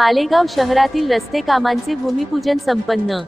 मालेगाव शहरातील रस्ते कामांचे भूमिपूजन संपन्न.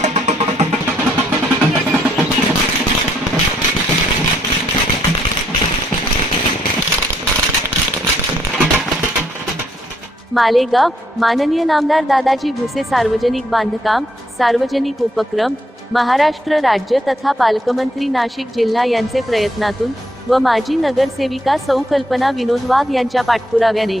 मालेगाव माननीय नामदार दादाजी भुसे सार्वजनिक बांधकाम सार्वजनिक उपक्रम महाराष्ट्र राज्य तथा पालकमंत्री नाशिक जिल्हा यांचे प्रयत्नातून व माजी नगरसेविका सौ कल्पना विनोद वाघ यांच्या पाठपुराव्याने.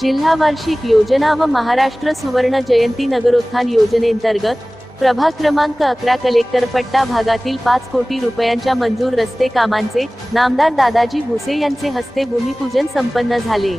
जिल्हा वार्षिक योजना व महाराष्ट्र सुवर्ण जयंती नगरोत्थान योजनेअंतर्गत प्रभाग क्रमांक अकरा कलेक्टर पट्टा भागातील पाच कोटी रुपयांच्या मंजूर रस्ते कामांचे नामदार दादाजी भुसे यांचे हस्ते भूमिपूजन संपन्न झाले.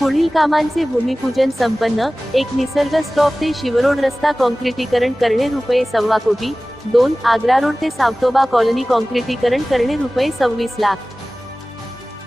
पुढील कामांचे भूमिपूजन संपन्न एक निसर्ग स्टॉप ते शिवरोड रस्ता कॉन्क्रिटीकरण करणे रुपये सव्वा कोटी दोन आग्रा रोड ते सावतोबा कॉलनी कॉन्क्रिटीकरण करणे रुपये सव्वीस लाख.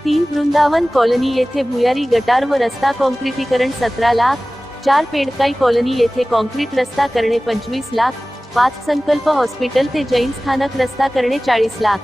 तीन वृंदावन कॉलनी येथे भुयारी गटार व रस्ता कॉन्क्रिटीकरण सतरा लाख. चार पेडकाई कॉलनी येथे कॉन्क्रीट रस्ता करणे पंचवीस लाख. पाच संकल्प हॉस्पिटल ते जैन स्थानक रस्ता करणे चाळीस लाख.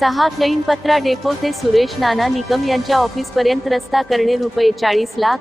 सहा क्लैनपत्रा डेपो ते सुरेश नाना निकम यांच्या ऑफिस पर्यंत रस्ता करणे रुपये चाळीस लाख.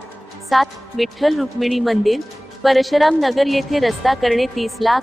सात विठ्ठल रुक्मिणी मंदिर. परशुराम नगर येथे रस्ता करणे तीस लाख.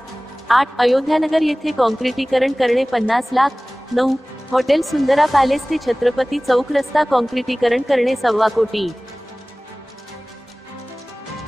आठ अयोध्यानगर येथे कॉन्क्रिटीकरण करणे पन्नास लाख नऊ हॉटेल सुंदरा पॅलेस ते छत्रपती चौक रस्ता कॉन्क्रिटीकरण करणे सव्वा कोटी.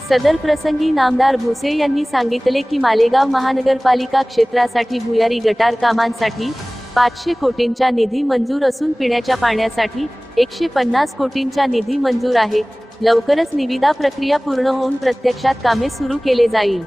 सदर प्रसंगी नामदार भुसे यांनी सांगितले की मालेगाव महानगरपालिका क्षेत्रासाठी भुयारी गटार कामांसाठी पाचशे कोटींचा निधी मंजूर असून पिण्याच्या पाण्यासाठी एकशे पन्नास कोटींचा निधी मंजूर आहे. लवकरच निविदा प्रक्रिया पूर्ण होऊन प्रत्यक्षात कामे सुरू केले जाईल.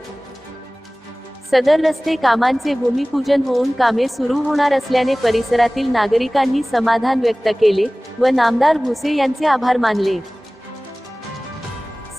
सदर रस्ते कामांचे भूमिपूजन होऊन कामे सुरू होणार असल्याने परिसरातील नागरिकांनी समाधान व्यक्त केले व नामदार भुसे यांचे आभार मानले.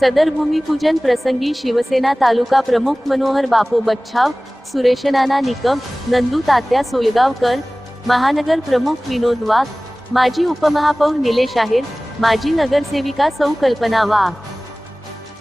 सदर भूमिपूजन प्रसंगी शिवसेना तालुका प्रमुख मनोहर बापू बच्छाव सुरेश नाना निकम नंदू तात्या सोलगावकर महानगर प्रमुख विनोद वाघ माजी उपमहापौर निलेश आहेर माजी नगरसेविका सौ कल्पना वाघ.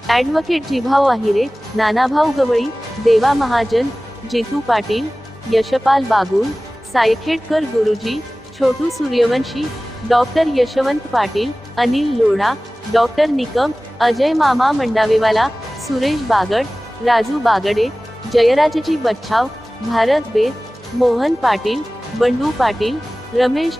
ॲडव्होकेट जिभाऊ आहिरे नानाभाऊ गवळी देवा महाजन जितू पाटील यशपाल बागुल सायखेडकर गुरुजी छोटू सूर्यवंशी डॉक्टर यशवंत पाटील अनिल लोढा डॉक्टर निकम अजय मामा मंडावेवाला सुरेश बागड राजू बागडे जयराजजी बच्छाव भारत बेद मोहन पाटील बंडू पाटील रमेश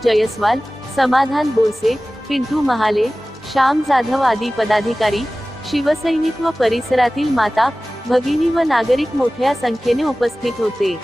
जयस्वाल समाधान बोरसे पिंटू महाले श्याम जाधव आदी पदाधिकारी शिवसैनिक व परिसरातील माता भगिनी व नागरिक मोठ्या संख्येने उपस्थित होते.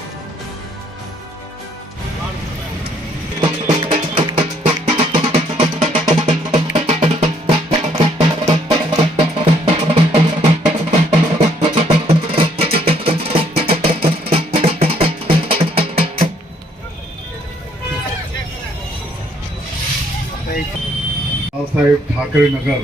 बाळासाहेब ठाकरे नगर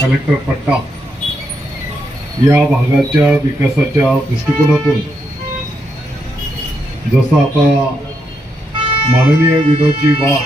कलेक्टर पट्टा. या भागाच्या विकासाच्या दृष्टिकोनातून जसं आता माननीय विनोदजी वा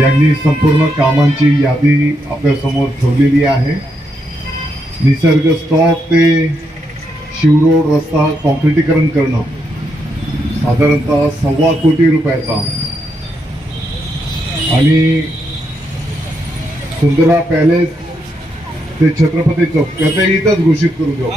यांनी संपूर्ण कामांची यादी आपल्यासमोर ठेवलेली आहे. निसर्ग स्टॉप ते शिवरोड रस्ता कॉन्क्रिटीकरण करणं साधारणतः सव्वा कोटी रुपयाचा. आणि सुंदरा पॅलेस ते छत्रपती चौक त्याचे इथंच घोषित करू देऊ.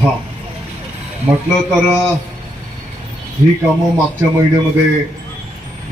हा म्हटलं तर ही कामं मागच्या महिन्यामध्ये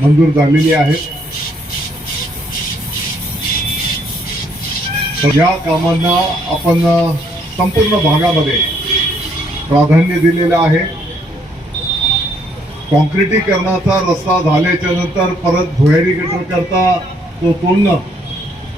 मंजूर झालेली आहेत. या कामांना आपण संपूर्ण भागामध्ये प्राधान्य दिलेलं आहे. कॉन्क्रिटीकरणाचा रस्ता झाल्याच्यानंतर परत भुयारी गटर करता तो तोडणं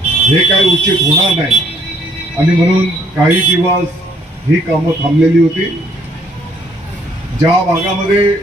हे काही उचित होणार नाही. आणि म्हणून काही दिवस ही कामं थांबलेली होती. ज्या भागामध्ये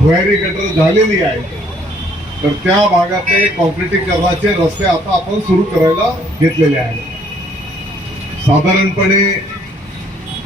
भुयारी गटर झालेली आहे तर त्या भागातले कॉन्क्रिटीकरणाचे रस्ते आता आपण सुरू करायला घेतलेले आहेत. साधारणपणे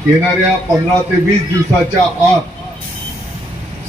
येणाऱ्या पंधरा ते वीस दिवसाच्या आत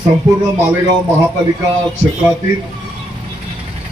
संपूर्ण मालेगाव महापालिका क्षेत्रातील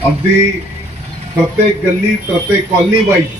अगदी प्रत्येक गल्ली प्रत्येक कॉलनी वाईज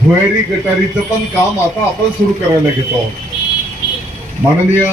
भुयारी गटारीचं पण काम आता आपण सुरू करायला घेतो आहोत. माननीय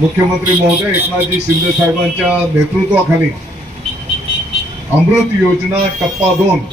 मुख्यमंत्री महोदय एकनाथजी शिंदे साहेबांच्या नेतृत्वाखाली अमृत योजना टप्पा दोन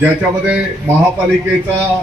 ज्याच्यामध्ये महापालिकेचा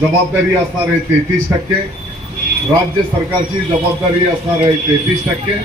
जबाबदारी असणार आहे तेहतीस टक्के राज्य सरकारची जबाबदारी असणार आहे तेहतीस टक्के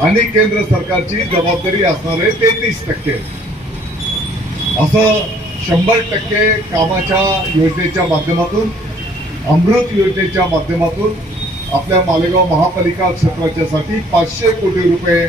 आणि केंद्र सरकारची जबाबदारी असणार आहे तेहतीस टक्के. असं शंभर टक्के कामाच्या योजनेच्या माध्यमातून अमृत योजनेच्या माध्यमातून आपल्या मालेगाव महापालिका क्षेत्राच्यासाठी पाचशे कोटी रुपये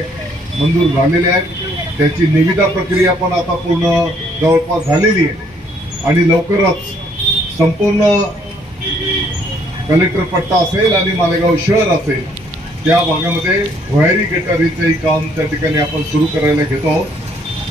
मंजूर झालेले आहेत. त्याची निविदा प्रक्रिया पण आता पूर्ण जवळपास झालेली आहे. आणि लवकरच संपूर्ण कलेक्टर पट्टा असेल आणि मालेगाव शहर असेल त्या भागामध्ये भुयारी गटारीचंही काम त्या ठिकाणी आपण सुरू करायला घेतो आहोत.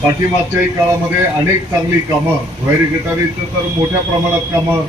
पाठीमागच्याही काळामध्ये अनेक चांगली कामं भुयारी गटारीचं तर मोठ्या प्रमाणात कामं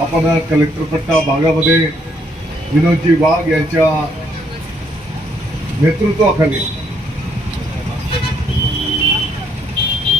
आपण कलेक्टरपट्टा भागामध्ये विनोदजी वाघ यांच्या नेतृत्वाखाली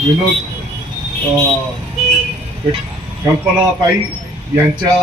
विनोद कल्पना काही यांच्या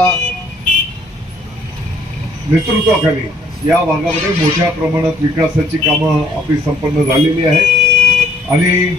नेतृत्वाखाली या भागामध्ये मोठ्या प्रमाणात विकासाची कामं आपली संपन्न झालेली आहेत. आणि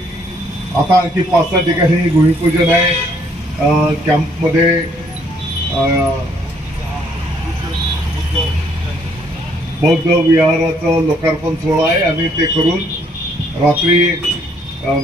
आता आणखी पाच सहा ठिकाणी भूमिपूजन आहे. कॅम्पमध्ये बौद्ध विहाराचं लोकार्पण सोहळा आहे आणि ते करून रात्री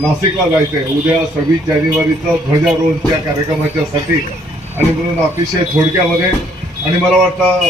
नाशिकला जायचं आहे उद्या सव्वीस जानेवारीचं ध्वजारोहणच्या कार्यक्रमाच्यासाठी आणि म्हणून अतिशय थोडक्यामध्ये आणि मला वाटतं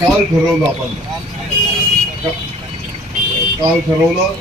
काल ठरवलं आपण. काल ठरवलं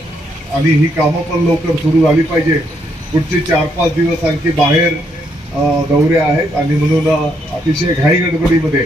आणि ही कामं पण लवकर सुरू झाली पाहिजे. पुढचे चार पाच दिवस आणखी बाहेर दौरे आहेत आणि म्हणून अतिशय घाई गडबडीमध्ये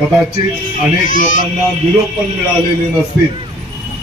कदाचित अनेक लोकांना निरोप पण मिळालेले नसतील.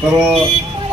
तर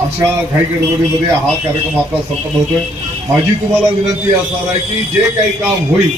अशा घाई गडबडीमध्ये हा कार्यक्रम आपला संपन्न होतोय. माझी तुम्हाला विनंती असणार आहे की जे काही काम होईल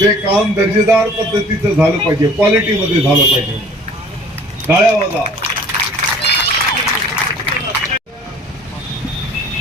ते काम दर्जेदार पद्धतीचं झालं पाहिजे क्वालिटीमध्ये झालं पाहिजे. टाळ्या वाजा.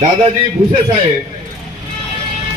दादाजी भुसे साहेब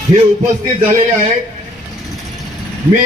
हे उपस्थित झालेले आहेत. मी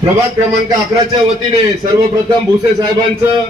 प्रभाग क्रमांक अकराच्या वतीने सर्वप्रथम भुसे साहेबांचं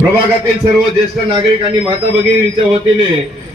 प्रभागातील सर्व ज्येष्ठ नागरिक आणि माता भगिनींच्या वतीने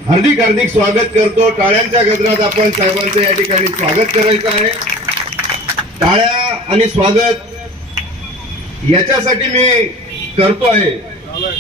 हार्दिक हार्दिक स्वागत करतो. टाळ्यांच्या गजरात आपण साहेबांचं या ठिकाणी स्वागत करायचं आहे. टाळ्या आणि स्वागत याच्यासाठी मी करतो आहे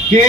की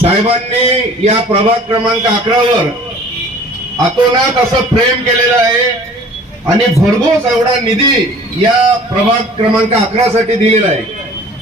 साहेबांनी या प्रभाग क्रमांक अकरावर अतोनात असं प्रेम केलेलं आहे आणि भरघोस एवढा निधी या प्रभाग क्रमांक अकरा साठी दिलेला आहे.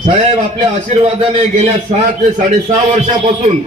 साहेब आपल्या आशीर्वादाने गेल्या सहा ते साडेसहा वर्षापासून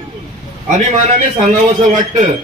अभिमानाने सांगावंसं वाटतं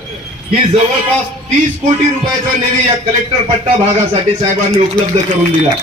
की जवळपास तीस कोटी रुपयाचा निधी या कलेक्टर पट्टा भागासाठी साहेबांनी उपलब्ध करून दिला.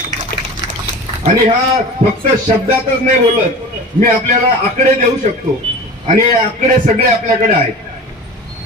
आणि हा फक्त शब्दातच नाही बोलत मी आपल्याला आकडे देऊ शकतो. आणि आकडे सगळे आपल्याकडे आहेत.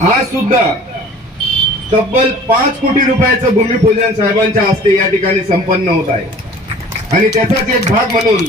आज सुद्धा तब्बल पाच कोटी रुपयाचं भूमिपूजन साहेबांच्या हस्ते या ठिकाणी संपन्न होत आहे. आणि त्याचाच एक भाग म्हणून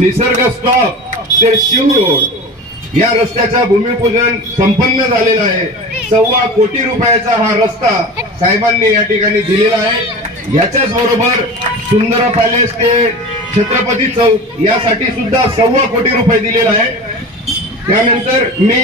निसर्ग स्टॉप ते शिव रोड या रस्त्याचं भूमिपूजन संपन्न झालेलं आहे. सव्वा कोटी रुपयाचा हा रस्ता साहेबांनी या ठिकाणी दिलेला आहे. याच्याच बरोबर सुंदर पॅलेस ते छत्रपती चौक यासाठी सुद्धा सव्वा कोटी रुपये दिलेला आहे. त्यानंतर मी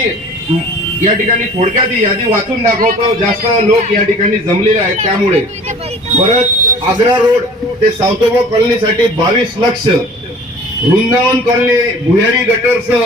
या ठिकाणी थोडक्यात ही यादी वाचून दाखवतो. जास्त लोक या ठिकाणी जमलेले आहेत त्यामुळे. परत आग्रा रोड ते सावतोबा कॉलनीसाठी बावीस लक्ष. वृंदावन कॉलनी भुयारी गटरसह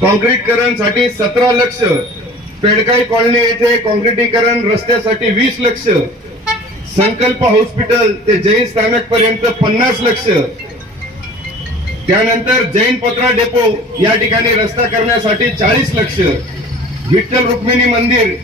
कॉन्क्रीटकरणसाठी सतरा लक्ष. पेडकाई कॉलनी येथे काँक्रीटीकरण रस्त्यासाठी वीस लक्ष. संकल्प हॉस्पिटल ते जैन स्थानक पर्यंत पन्नास लक्ष. त्यानंतर जैन पत्रा डेपो या ठिकाणी रस्ता करण्यासाठी चाळीस लक्ष. विठ्ठल रुक्मिणी मंदिर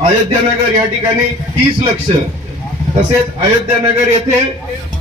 अयोध्यानगर या ठिकाणी तीस लक्ष. तसेच अयोध्यानगर येथे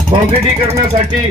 कॉन्क्रिटीकरणासाठी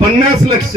पन्नास लक्ष.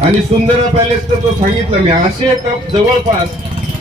आणि सुंदरा पॅलेस तर तो सांगितलं मी असे तर जवळपास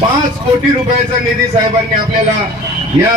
पाच कोटी रुपयाचा निधी साहेबांनी आपल्याला या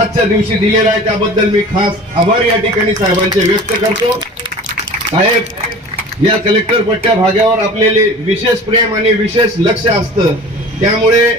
आजच्या दिवशी दिलेला आहे. त्याबद्दल मी खास आभार या ठिकाणी साहेबांचे व्यक्त करतो. साहेब या कलेक्टर पट्ट्या भागावर आपलेले विशेष प्रेम आणि विशेष लक्ष असतं. त्यामुळे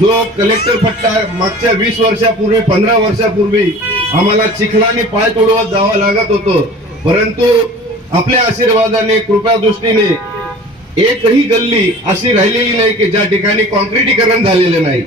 जो कलेक्टर पट्टा मागच्या वीस वर्षापूर्वी पंधरा वर्षापूर्वी आम्हाला चिखलाने पाय तोडवत जावं लागत होतं. परंतु आपल्या आशीर्वादाने कृपा दृष्टीने एकही गल्ली अशी राहिलेली नाही की ज्या ठिकाणी कॉन्क्रिटीकरण झालेलं नाही.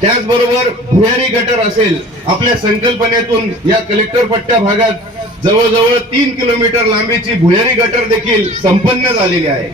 त्याचबरोबर भुयारी गटर असेल आपल्या संकल्पनेतून या कलेक्टर पट्ट्या भागात जवळजवळ तीन किलोमीटर लांबीची भुयारी गटर देखील संपन्न झालेली आहे.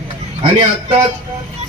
आणि आत्ताच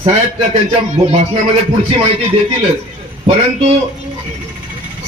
साहेब त्यांच्या भाषणामध्ये पुढची माहिती देतीलच. परंतु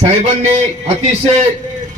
साहेबांनी अतिशय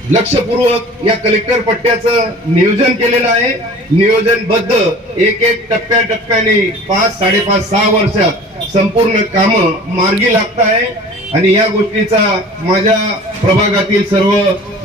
लक्षपूर्वक या कलेक्टर पट्ट्याचं नियोजन केलेलं आहे. नियोजनबद्ध एक एक टप्प्या टप्प्याने पाच साडेपाच सहा वर्षात संपूर्ण कामं मार्गी लागत आहे आणि या गोष्टीचा माझ्या प्रभागातील सर्व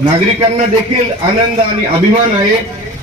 नागरिकांना देखील आनंद आणि अभिमान आहे.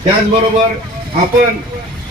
त्याचबरोबर आपण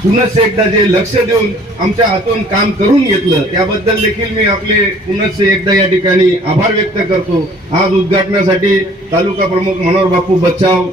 पुनश्च एकदा जे लक्ष देऊन आमच्या हातून काम करून घेतलं त्याबद्दल देखील मी आपले पुनश्च एकदा या ठिकाणी आभार व्यक्त करतो. आज उद्घाटनासाठी तालुका प्रमुख मनोहर बापू बच्चाव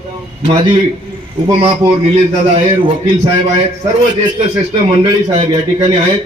माजी उपमहापौर निलेश दादा आहेर वकील साहेब आहेत सर्व ज्येष्ठ श्रेष्ठ मंडळी साहेब या ठिकाणी आहेत.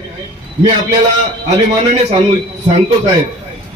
मी आपल्याला अभिमानाने सांगू सांगतो साहेब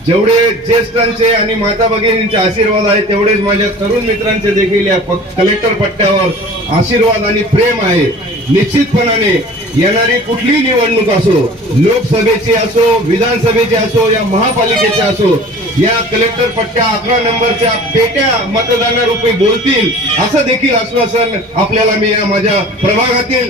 जेवढे ज्येष्ठांचे आणि माता भगिनींचे आशीर्वाद आहेत तेवढेच माझ्या तरुण मित्रांचे देखील या कलेक्टर पट्ट्यावर आशीर्वाद आणि प्रेम आहे. निश्चितपणाने येणारी कुठलीही निवडणूक असो लोकसभेची असो विधानसभेची असो या महापालिकेची असो या कलेक्टर पट्ट्या अकरा नंबरच्या पेट्या मतदानारूपी बोलतील असं देखील आश्वासन आपल्याला मी या माझ्या प्रभागातील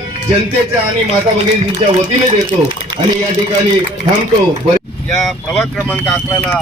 जनतेच्या आणि माता भगिनींच्या वतीने देतो आणि या ठिकाणी थांबतो. या प्रभाग क्रमांक अकराला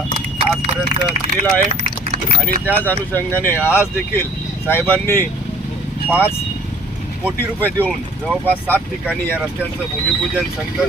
आजपर्यंत दिलेला आहे. आणि त्याच अनुषंगाने आज देखील साहेबांनी पाच कोटी रुपये देऊन जवळपास सात ठिकाणी या रस्त्यांचं भूमिपूजन संक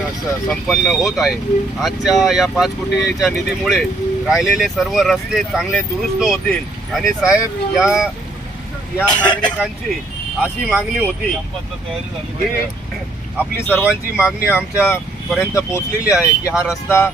संपन्न होत आहे. आजच्या या पाच कोटीच्या निधीमुळे राहिलेले सर्व रस्ते चांगले दुरुस्त होतील. आणि साहेब या या नागरिकांची अशी मागणी होती की आपली सर्वांची मागणी आमच्यापर्यंत पोहोचलेली आहे की हा रस्ता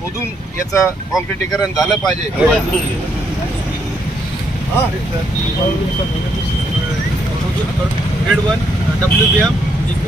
खोदून याचं कॉन्क्रिटीकरण झालं पाहिजे. Grade one W B M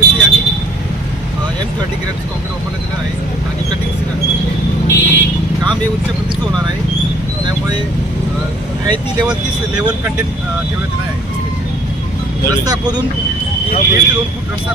C आणि एम थर्टी ग्रेड कॉन्क्रीट वापरण्यात आहे. आणि कटिंग काम हे उच्च प्रतीचं होणार आहे. त्यामुळे आय टी लेवल तीच लेवल कंटेंट ठेवण्यात येणार आहे. रस्ता खोदून ते दोन फूट रस्ता.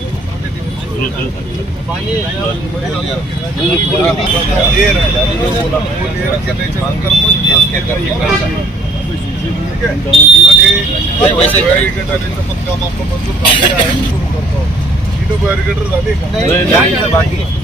बॅरिकेटर झाले का बाकी. आपण बॅरिकेटर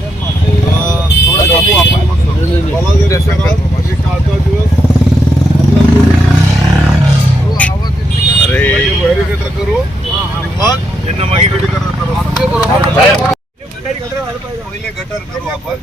गटर करू आपण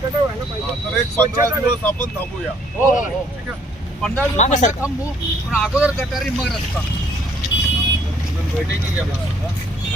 तर एक पंधरा दिवस आपण थांबूया पंधरा दिवस थांबू पण अगोदर गटारी मग रस्ता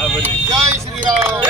जय श्रीराम.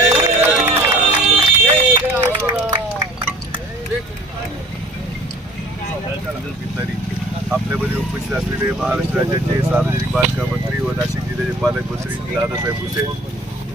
आपल्यामध्ये उपस्थित असलेले महाराष्ट्र राज्याचे सार्वजनिक बांधकाम मंत्री व नाशिक जिल्ह्याचे पालकमंत्री दादासाहेब भुसे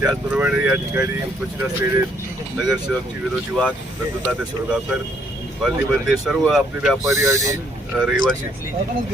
त्याचप्रमाणे या ठिकाणी उपस्थित असलेले नगरसेवक विरोधी वाघ नंदुताते सोळगावकर कॉलनीमधले सर्व आपले व्यापारी आणि रहिवासी.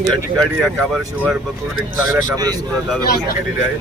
या ठिकाणी या कामाला शुभारंभ करून एक चांगल्या कामाला सुरुवात दादा केलेली आहे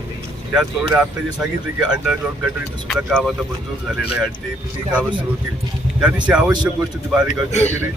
त्याचप्रमाणे आता जे सांगितले की अंडरग्राऊंड गटरीचं सुद्धा काम आता मंजूर झालेलं आहे आणि ते ती कामं सुरू होतील. त्या दिवशी आवश्यक गोष्ट ती बारीक केली.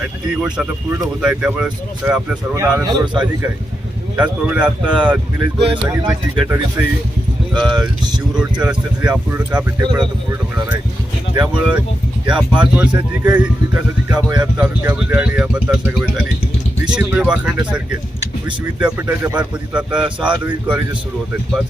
आणि ती गोष्ट आता पूर्ण होत आहे त्यामुळे आपल्या सर्वांना आनंद होणं साहजिक आहे. त्याचप्रमाणे आता निलेश भाऊने सांगितलं की गटारीचंही शिव रोडच्या रस्त्याचं जे अपूर्ण काम आहे ते पण आता पूर्ण होणार आहे. त्यामुळं या पाच वर्षात जी काही विकासाची कामं या तालुक्यामध्ये आणि या मतदारसंघामध्ये झाली. निश्चितपणे वाखडण्यासारखे आहेत. कृषी विद्यापीठाच्या मार्फतीत आता सहा नवीन कॉलेजेस सुरू होत आहेत. पाच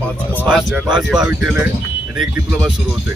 पाच पाच महाविद्यालय आणि एक डिप्लोमा सुरू होते.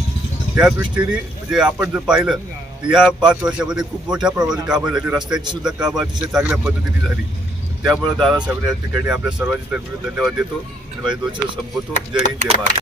त्या दृष्टीने म्हणजे आपण जर पाहिलं या पाच वर्षामध्ये खूप मोठ्या प्रमाणात कामं झाली. रस्त्यांची सुद्धा कामं अतिशय चांगल्या पद्धतीने झाली. त्यामुळे दादासाहेबांनी या ठिकाणी आपल्या सर्वांच्या तर्फे धन्यवाद देतो आणि माझे दोन शब्द संपवतो. जय हिंद जय महाराष्ट्र.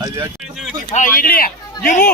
आज या. जिबू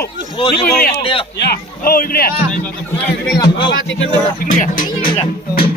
जिबू इकडे या हो इकडे या तिकडे या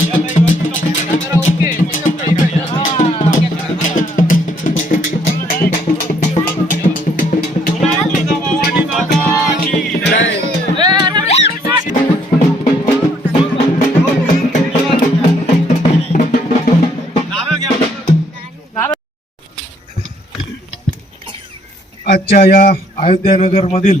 आजच्या या अयोध्यानगरमधील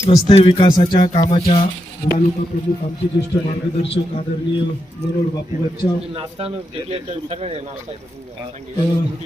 रस्ते विकासाच्या कामाच्या तालुका प्रमुख आमचे ज्येष्ठ मार्गदर्शक आदरणीय मनोहर बापू बच्चा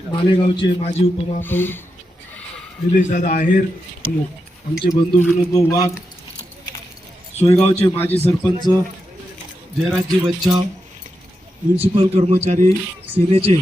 मालेगावचे माजी उपमहापौर निलेशदादा आहेर प्रमुख आमचे बंधू विनोदभाऊ वाघ सोयगावचे माजी सरपंच जयराजजी बच्चा म्युन्सिपल कर्मचारी सेनेचे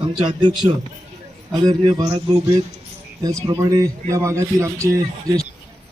आमचे अध्यक्ष आदरणीय भारतभाऊ बेद त्याचप्रमाणे या भागातील आमचे ज्येष्ठ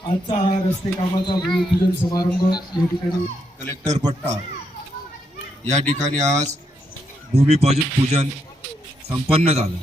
आजचा हा रस्ते कामाचा भूमिपूजन समारंभ या ठिकाणी कलेक्टर पट्टा या ठिकाणी आज भूमिपूजन पूजन संपन्न झालं.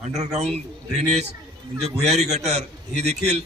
अंडरग्राऊंड ड्रेनेज म्हणजे भुयारी गटर हे देखील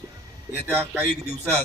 येत्या काही दिवसात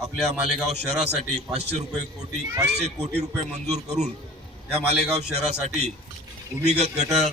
आपल्या मालेगाव शहरासाठी पाचशे रुपये कोटी पाचशे कोटी रुपये मंजूर करून या मालेगाव शहरासाठी भूमिगत गटर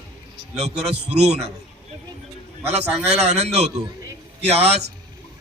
लवकरच सुरू होणार आहे. मला सांगायला आनंद होतो की आज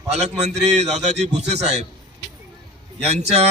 पालकमंत्री दादाजी भुसे साहेब यांच्या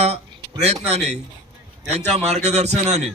प्रयत्नाने त्यांच्या मार्गदर्शनाने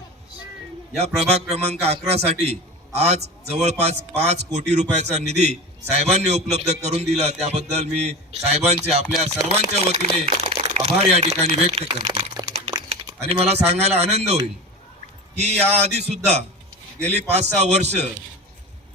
या प्रभाग क्रमांक अकरा साठी आज जवळपास पाच कोटी रुपयाचा निधी साहेबांनी उपलब्ध करून दिला. त्याबद्दल मी साहेबांचे आपल्या सर्वांच्या वतीने आभार या ठिकाणी व्यक्त करतो. आणि मला सांगायला आनंद होईल की या आधी सुद्धा गेली पाच सहा वर्ष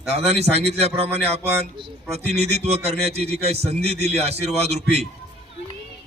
दादानी सांगितल्याप्रमाणे आपण प्रतिनिधित्व करण्याची जी काही संधी दिली आशीर्वाद रूपी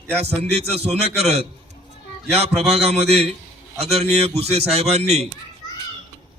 त्या संधीचं सोनं करत या प्रभागामध्ये आदरणीय भुसे साहेबांनी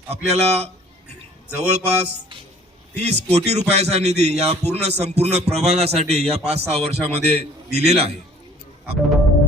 आपल्याला जवळपास तीस कोटी रुपयाचा निधी या पूर्ण संपूर्ण प्रभागासाठी या पाच सहा वर्षामध्ये दिलेला आहे. आप-